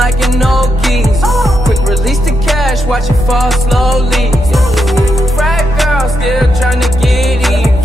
like an old keys. Quick release the cash, watch it fall slowly. Frat girl still tryna get even.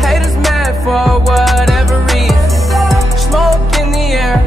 Haters mad for whatever reason. Smoke in the air,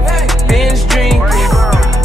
binge drinking.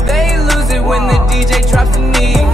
They lose it when the DJ drops the knee.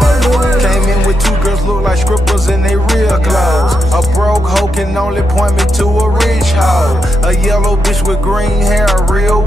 Came in with two girls look like scribbles in they real clothes. A broke hoe can only point me to a rich hoe. A yellow bitch with green hair, a real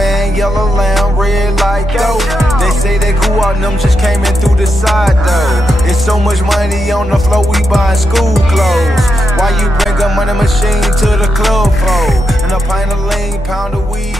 man, yellow lamb, red like dope. They say they cool out, them just came in through the side though. It's so much money on the floor, we buying school clothes. Why you bring a money machine to the club for? And a pint of lean, pound of weed.